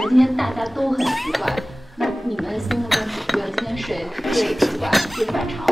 觉今天大家都很奇怪，那你们心目中觉得今天谁最奇怪、最反常？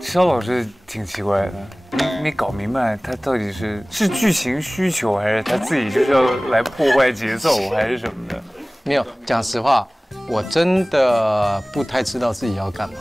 肖老师挺奇怪的，没没搞明白他到底是是剧情需求，还是他自己就是要来破坏节奏，还是什么的？没有，讲实话，我真的不太知道自己要干嘛。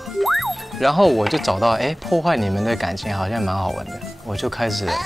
然后我就找到，哎，破坏你们的感情好像蛮好玩的，我就开始。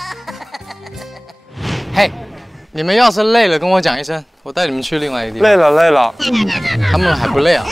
嘿，你们要是累了，跟我讲一声，我带你们去另外一个地方。累了累了，他们还不累啊？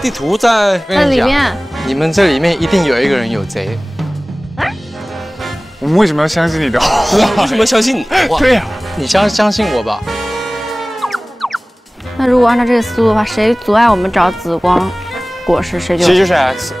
地图在在里面。你们这里面一定有一个人有贼。我们为什么要相信你的话？为什么相信你？对呀，你相相信我吧。那如果按照这个思路的话，谁阻碍我们找紫光果实，谁就其实就是 X。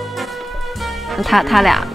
他他俩。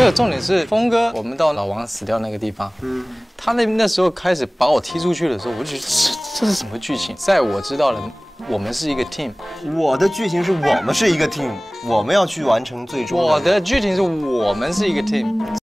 没有重点是峰哥，我们到老王死掉那个地方，嗯，他那那时候开始把我踢出去的时候，我就觉得这这是什么剧情？在我知道了，我们是一个 team，我的剧情是我们是一个 team，我们要去完成最终。我的剧情是我们是一个 team。